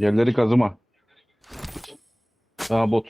Yerleri kazıma. Aa bot.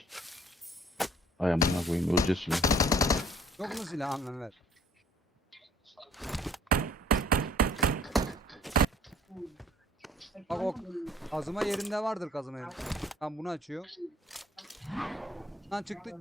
Ay amına koyayım öleceğiz. Yok mu silah anlam ver. Bak o kazıma yerinde vardır kazıma yerinde. Tamam bunu açıyor. Lan çıktı.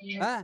He?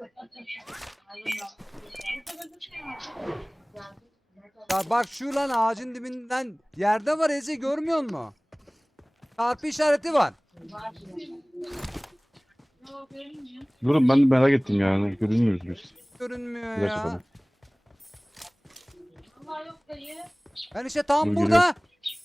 Ya bak şu lan ağacın dibinden yerde var Ezi görmüyor musun? Çarpı işareti var. Durun ben de merak ettim yani. Görünmüyoruz biz. Görünmüyor Bir dakika ya. tamam. Ben işte tam Dur, burada.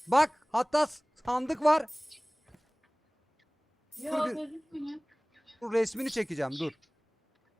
Bak hatta sandık var. Yok bir-. Dur resmini çekeceğim dur.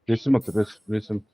Resim atı res, resim.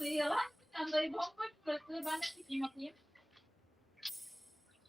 Yalan. Sen dayı bomboş burası. Ben de çekeyim atayım.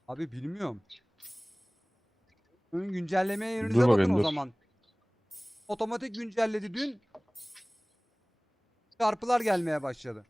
Abi bilmiyorum. Ön güncellemeye yerinize Dur bakın bakayım, o dur. zaman. Otomatik güncelledi dün. Çarpılar gelmeye başladı.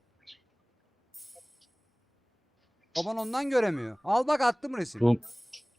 Baban ondan göremiyor. Al bak attım resim. Oğlum,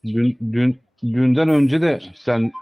dün, dün, dünden önce de sen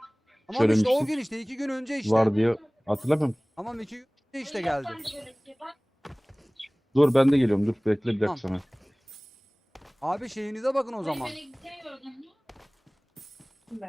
Tamam işte o söylemiştin. gün işte iki gün önce işte. var diye hatırlamıyor musun? Tamam iki gün önce işte geldi. Sen şöyle bak. Dur ben de geliyorum dur bekle bir dakika Tamam. sana. Abi şeyinize bakın o zaman. Gördün mü?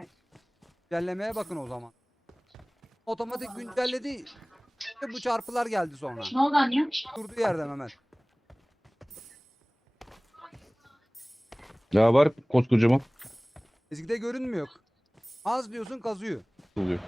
Güncellemeye bakın o zaman. Otomatik güncelledi. İşte bu çarpılar geldi sonra. Ne oldu anne? Durduğu yerde Mehmet. Ya var koskocaman Ezgi'de görünmüyor. Az diyorsun kazıyor. oluyor.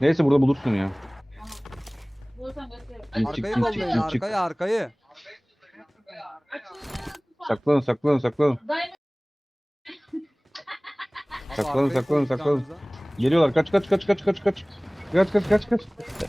Neyse burada bulursun ya. Gösteririm. Çık, Arkayı kollayın arkayı arkayı. Saklanın saklanın saklanın. Saklanın, saklanın, saklanın. Geliyorlar kaç kaç kaç kaç kaç kaç. Kaç kaç kaç kaç.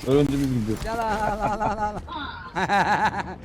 Önce biz gidiyoruz. Ya la la la la la. bak,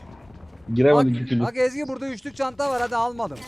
Giremedik bir türlü. bak Ezgi burada üçlük çanta var hadi almadım.